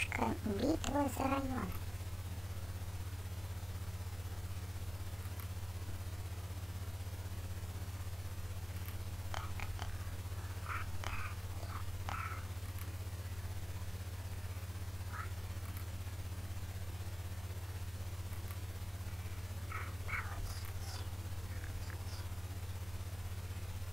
Девушка, битва за район.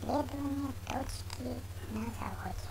Исследование точки на заводе.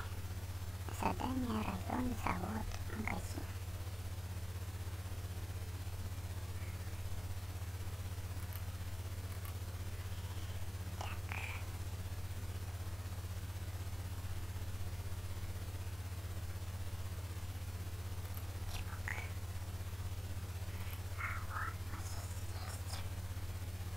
Задание район,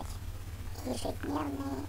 получать ежедневные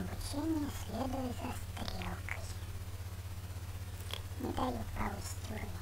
обучение, следуя за стрелкой. Не даю повысить уровень.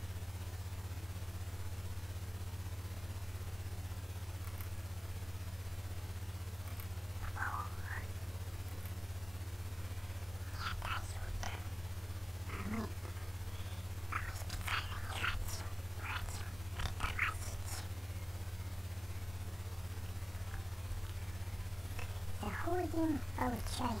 Заходим, получаем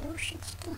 плюшечки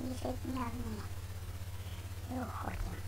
ежедневные и уходим.